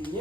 ഇനി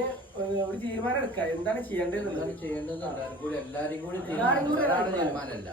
ഒരു തീരുമാനം എടുക്കാം എന്താണ് ചെയ്യേണ്ടത് എന്താണ് ചെയ്യേണ്ടത് കൂടി എല്ലാരും കൂടി എല്ലാരും കൂടി തീരുമാനം- തീരുമാനമല്ല.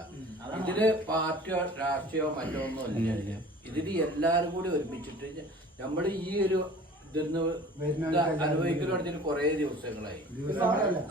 ഇതിൽ പാർട്ടിയോ രാഷ്ട്രീയമോ മറ്റോ ഒന്നും ഇല്ല ഇതിൽ എല്ലാരും കൂടി ഒരുമിച്ചിട്ട് നമ്മൾ ഈ ഒരു ഇതിന്ന് ഇത് അനുഭവിക്കുന്നതിന് കുറെ ദിവസങ്ങളായി.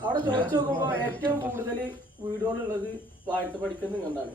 അവിടെ- ചോദിച്ചു നോക്കുമ്പോ ഏറ്റവും കൂടുതൽ വീടുകളുള്ളത് വാഴ്ത്ത പഠിക്കുന്ന കണ്ടാണ്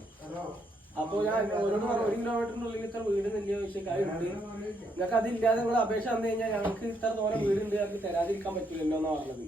അപ്പൊ ഞാൻ ഓരോട് പറഞ്ഞു ഒരു കിലോമീറ്ററിനുള്ളിൽ ഇത്ര വീട് ചോദിച്ചാൽ കാര്യമുണ്ട് നിങ്ങൾക്ക് അതില്ലാതെ നിങ്ങൾ അപേക്ഷ തന്നു കഴിഞ്ഞാൽ ഞങ്ങൾക്ക് ഇത്ര തോനെ വീടുണ്ട് ഞങ്ങൾക്ക് തരാതിരിക്കാൻ പറ്റില്ലല്ലോ എന്നാ പറഞ്ഞത്.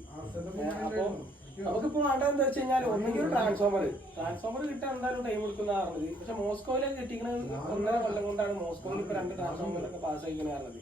അപ്പൊ നമുക്കിപ്പോ വേണ്ടത് എന്താ വെച്ച് കഴിഞ്ഞാൽ ഒന്നെങ്കിൽ ഒരു ട്രാൻസ്ഫോമർ ട്രാൻസ്ഫോമർ കിട്ടാൻ എന്തായാലും ടൈം എടുക്കുന്ന പറഞ്ഞത് പക്ഷെ മോസ്കോയിലെ കിട്ടിക്കുന്നത് ഒന്നര കൊല്ലം കൊണ്ടാണ് മോസ്കോയിൽ ഇപ്പൊ രണ്ട് ട്രാൻസ്ഫോമറൊക്കെ പാസ് ആയിക്കുന്ന പറഞ്ഞത്.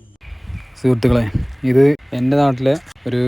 സുഹൃത്തുക്കളെ ഇത് എന്റെ നാട്ടിലെ ഒരു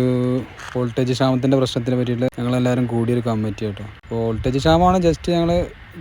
വോൾട്ടേജ് ക്ഷാമത്തിന്റെ പ്രശ്നത്തിനെ പറ്റിയിട്ട് ഞങ്ങളെല്ലാവരും കൂടിയൊരു കമ്മിറ്റി കേട്ടോ വോൾട്ടേജ് ക്ഷാമമാണ് ജസ്റ്റ് ഞങ്ങൾ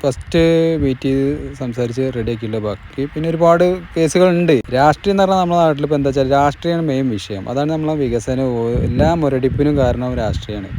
ഫസ്റ്റ് മീറ്റ് ചെയ്ത് സംസാരിച്ച് റെഡിയാക്കിയില്ല ബാക്കി പിന്നെ ഒരുപാട് കേസുകളുണ്ട് രാഷ്ട്രീയം എന്ന് പറഞ്ഞാൽ നമ്മുടെ നാട്ടിൽ ഇപ്പോൾ എന്താ വെച്ചാൽ രാഷ്ട്രീയമാണ് മെയിൻ വിഷയം. അതാണ് നമ്മളെ വികസനവും എല്ലാ മുരടിപ്പിനും കാരണം രാഷ്ട്രീയമാണ്.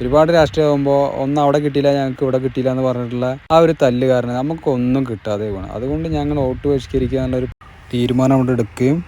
ഒരുപാട് രാഷ്ട്രീയമാകുമ്പോൾ ഒന്ന് അവിടെ കിട്ടിയില്ല ഞങ്ങൾക്ക് ഇവിടെ കിട്ടിയില്ല എന്ന് പറഞ്ഞിട്ടുള്ള ആ ഒരു തല്ല് കാരണം നമുക്കൊന്നും കിട്ടാതെ പോകണം അതുകൊണ്ട് ഞങ്ങൾ വോട്ട് ബഹിഷ്കരിക്കുക എന്നുള്ളൊരു തീരുമാനം അവിടെ എടുക്കുകയും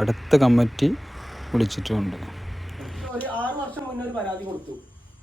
അടുത്ത കമ്മിറ്റി വിളിച്ചിട്ടുമുണ്ട് ഒരു ആറ് വർഷം മുന്നേ ഒരു പരാതി കൊടുത്തു.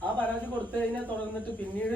ആ പരാതി കൊടുത്തതിനെ തുടർന്നിട്ട് പിന്നീട്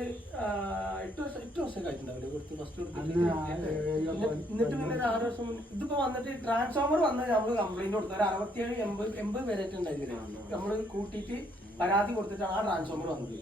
എട്ട് വർഷം എട്ട് വർഷം കഴിഞ്ഞിട്ടുണ്ടാവില്ലേ കൊടുത്ത് ഫസ്റ്റ് കൊടുത്തിട്ട്? എന്നിട്ട് പിന്നെ ഒരു ആറ് വർഷം മുന്നേ ഇതിപ്പോ വന്നിട്ട് ട്രാൻസ്ഫോമർ വന്ന് നമ്മൾ കംപ്ലൈന്റ് കൊടുത്തു ഒരു അറുപത്തിയേഴ് എൺപത് എൺപത് ഉണ്ടായിരുന്നില്ല? നമ്മൾ കൂട്ടിയിട്ട് പരാതി കൊടുത്തിട്ടാണ് ആ ട്രാൻസ്ഫോമർ വന്നത്.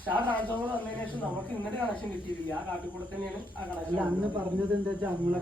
പക്ഷെ ആ ട്രാൻസ്ഫോമർ വന്നതിന് ശേഷം നമുക്ക് കണക്ഷൻ കിട്ടിയിട്ടില്ല. ആ തന്നെയാണ് ആ അല്ല അന്ന് പറഞ്ഞത് എന്താ വെച്ചാൽ നമ്മളെ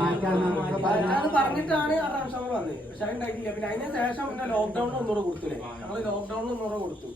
മാറ്റാനൊക്കെ അത് പറഞ്ഞിട്ടാണ് ആ ട്രാൻസ്ഫോമർ വന്നത്. പക്ഷെ അതുണ്ടായിട്ടില്ല പിന്നെ അതിന് ശേഷം പിന്നെ ലോക്ക്ഡൌണിൽ ഒന്നുകൂടെ കൊടുത്തില്ലേ? ഞങ്ങൾ ലോക്ക്ഡൌണിൽ ഒന്നുകൂടെ കൊടുത്തു.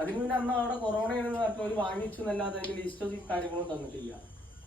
അതിന് പിന്നെ അന്ന് അവിടെ കൊറോണയാണെന്ന് പറഞ്ഞിട്ട് ഒരു വാങ്ങിച്ചു എന്നല്ലാതെ അതിന്റെ ലിസ്റ്റോ കാര്യങ്ങളും തന്നിട്ടില്ല.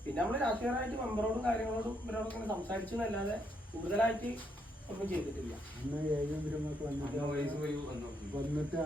പിന്നെ നമ്മൾ രാഷ്ട്രീയമായിട്ട് മെമ്പറോടും കാര്യങ്ങളോടും ഇവരോടൊക്കെ സംസാരിച്ചു എന്നല്ലാതെ കൂടുതലായിട്ട് ഒന്നും ചെയ്തിട്ടില്ല. അന്ന് ഏഴെങ്കിലുമൊക്കെ വന്നിട്ട് വന്നിട്ട്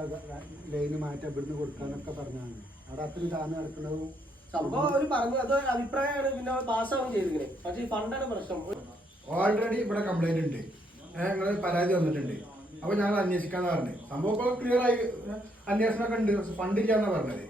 ലൈന് മാറ്റം ഇവിടുന്ന് കൊടുക്കാന്നൊക്കെ പറഞ്ഞാണ് അവിടെ അത്രയും താന്ന് നടക്കുന്നതും സംഭവം അവർ പറഞ്ഞു. അത് അഭിപ്രായമാണ്. പിന്നെ പാസ്സാവും ചെയ്തിങ്ങനെ പക്ഷേ ഈ ഫണ്ടാണ് പ്രശ്നം. ഓൾറെഡി ഇവിടെ കംപ്ലൈന്റ് ഉണ്ട്. ഞങ്ങൾ പരാതി വന്നിട്ടുണ്ട്. അപ്പൊ ഞങ്ങൾ അന്വേഷിക്കാന്ന് പറഞ്ഞു. സംഭവം ഇപ്പൊ ക്ലിയർ ആയി. അന്വേഷണം അന്വേഷണമൊക്കെ ഉണ്ട്. പക്ഷെ ഫണ്ട് ഇല്ലാന്നാ പറഞ്ഞത്.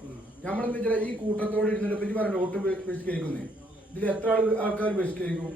നമ്മൾ എന്താ വെച്ചാൽ ഈ കൂട്ടത്തോട് ഇരുന്നിട്ട് പറ്റി പറഞ്ഞു വോട്ട് ബഹിഷ്കരിക്കുന്നേ ഇതിൽ എത്ര ആൾ ആൾക്കാർ ബഹിഷ്കരിക്കും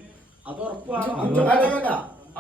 അത് ഉറപ്പാണ്.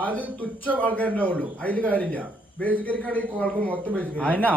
അത് തുച്ഛ ആൾക്കാരുണ്ടാവുള്ളൂ. അതിൽ കാര്യമില്ല. ബേസിക്കലിക്കാണ് ഈ കോളപ്പം മൊത്തം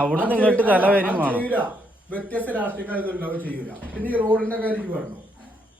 അവിടുന്ന് ഇങ്ങോട്ട് ചെയ്യൂല. തല വരും. ചെയ്യൂല. വ്യത്യസ്ത രാഷ്ട്രീയക്കാർ ഇതുണ്ടാവും ചെയ്യൂല. പിന്നെ ഈ റോഡിന്റെ കാര്യം പറഞ്ഞു.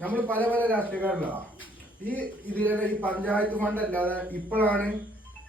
നമ്മൾ പല പല രാഷ്ട്രീയക്കാരുള്ള ഈ ഇതിലെ ഈ പഞ്ചായത്ത് ഫണ്ട് അല്ലാതെ ഇപ്പോഴാണ്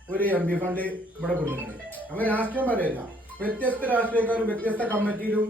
ഒരു എം പി ഫണ്ട് ഇവിടെ കൊണ്ടുവരുന്നത്. അപ്പൊ രാഷ്ട്രീയം പറയല്ല. വ്യത്യസ്ത രാഷ്ട്രീയക്കാരും വ്യത്യസ്ത കമ്മിറ്റിയിലും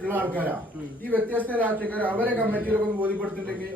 ഉള്ള ആൾക്കാരാ. ഈ വ്യത്യസ്ത രാഷ്ട്രീയക്കാർ അവരെ കമ്മിറ്റിയിലൊക്കെ ഒന്ന് ബോധ്യപ്പെടുത്തിട്ടുണ്ടെങ്കിൽ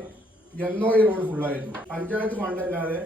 എന്നോ ഈ റോഡ് ഫുള്ളായിരുന്നു പഞ്ചായത്ത് ഫണ്ട് അല്ലാതെ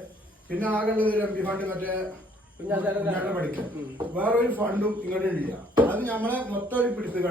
പിന്നെ ആകെ ഉള്ളത് ഒരു എം പി ഫണ്ട് മറ്റേ കുഞ്ഞാറ്റ പഠിക്കാൻ. വേറൊരു ഫണ്ടും ഇങ്ങോട്ട് ഇല്ല. അത് ഞമ്മളെ മൊത്തം ഒരു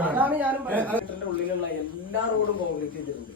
അതാണ് ഞാനും പറയുന്നത്. ഉള്ളിലുള്ള എല്ലാ റോഡും കോൺക്രീറ്റ് ചെയ്തിട്ടുണ്ട്.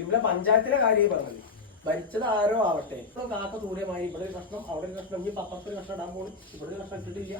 ഇവിടെ പഞ്ചായത്തിലെ കാര്യം പറഞ്ഞത്. ഭരിച്ചത് ആരോ ആവട്ടെ. ഇപ്പൊ കാക്ക തൂര്യമായി ഇവിടെ ഒരു കഷ്ണം അവിടെ ഒരു കഷ്ണം ഇനി അപ്പുറത്ത് ഒരു കഷ്ണം ഇടാൻ പോകും ഇവിടെ ഒരു കഷ്ണം ഇട്ടിട്ടില്ല.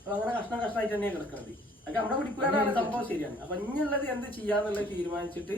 അപ്പൊ അങ്ങനെ കഷ്ണം കഷ്ണമായിട്ട് തന്നെയാണ് കിടക്കുന്നത് അതൊക്കെ നമ്മുടെ പിടിക്കൂടാണ് സംഭവം ശരിയാണ്. അപ്പൊ ഇനിയുള്ളത് എന്ത് ചെയ്യാന്നുള്ളത് തീരുമാനിച്ചിട്ട്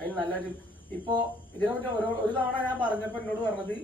അതിന് നല്ലൊരു ഇപ്പോ ഇതിനെ പറ്റി ഓരോ ഒരു തവണ ഞാൻ പറഞ്ഞപ്പോ എന്നോട് പറഞ്ഞത്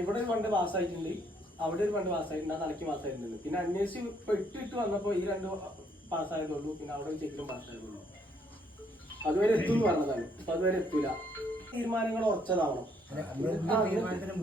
ഇവിടെ ഒരു ഫണ്ട് പാസ്സായിട്ടുണ്ട് അവിടെ ഒരു ഫണ്ട് പാസ്സായിട്ടുണ്ട് ആ തലയ്ക്ക് പാസ്സായിട്ടുണ്ട് പിന്നെ അന്വേഷിച്ച് ഇപ്പൊ വന്നപ്പോൾ ഇട്ട് വന്നപ്പോ ഈ രണ്ട് പാസ്സായതുള്ളൂ പിന്നെ അവിടെ ചെക്കിലും പാസ്സായതുള്ളൂ അതുവരെ എത്തും എന്ന് പറഞ്ഞതാണ്. അപ്പൊ അതുവരെ എത്തൂല. തീരുമാനങ്ങൾ ഉറച്ചതാവണം. തീരുമാനത്തിന്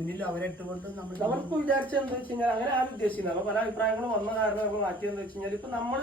വിചാരിച്ച എന്താ വെച്ച് കഴിഞ്ഞാൽ അങ്ങനെ ആരും ഉദ്ദേശിക്കുന്നത് അപ്പൊ പല അഭിപ്രായങ്ങളും വന്ന കാരണം നമ്മൾ മാറ്റിയെന്ന് വെച്ച് കഴിഞ്ഞാൽ ഇപ്പൊ നമ്മൾ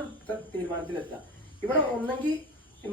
തീരുമാനത്തിലെത്താം ഇവിടെ ഒന്നെങ്കിൽ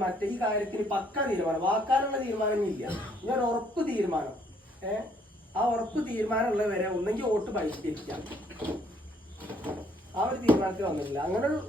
മറ്റേ ഈ കാര്യത്തിന് പക്ക തീരുമാനം. വാക്കാനുള്ള തീരുമാനം ഇല്ല. ഇനി ഉറപ്പ് തീരുമാനം. ഏഹ് ആ ഉറപ്പ് തീരുമാനമുള്ള വരെ ഒന്നെങ്കിൽ വോട്ട് ബഹിഷ്കരിക്കാം ആ ഒരു തീരുമാനത്തിൽ വന്നിട്ടില്ല അങ്ങനെ ഒരു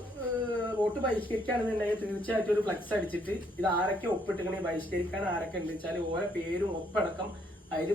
വോട്ട് ബഹിഷ്കരിക്കുകയാണെന്നുണ്ടെങ്കിൽ തീർച്ചയായിട്ടും ഒരു ഫ്ലക്സ് അടിച്ചിട്ട് ഇത് ആരൊക്കെ ഒപ്പിട്ടിക്കണേ ബഹിഷ്കരിക്കാൻ ആരൊക്കെ ഉണ്ട് വെച്ചാൽ ഓരോ പേരും ഒപ്പടക്കം അതിൽ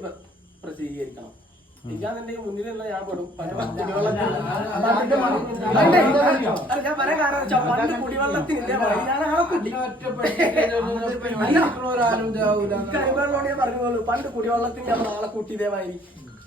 പ്രസിദ്ധീകരിക്കണം ഇല്ലാന്നുണ്ടെങ്കിൽ മുന്നിലുള്ള ഞാൻ പെടും ഞാൻ പറയാൻ കാരണം പണ്ട് കുടിവെള്ളത്തിനില്ല വഴിയാണ് ഞാൻ പറഞ്ഞോളൂ പണ്ട് കുടിവെള്ളത്തിന് നമ്മൾ ആളെ കൂട്ടി ഇതേമാതിരി.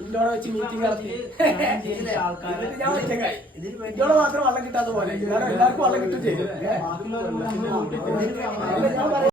ഇന്നോടെ വെച്ച് മീറ്റിംഗ് നടത്തി. ഇന്റോടെ ഇന്നോട് മാത്രം വെള്ളം കിട്ടാത്ത പോലെ. എല്ലാവർക്കും വെള്ളം കിട്ടും പറയാം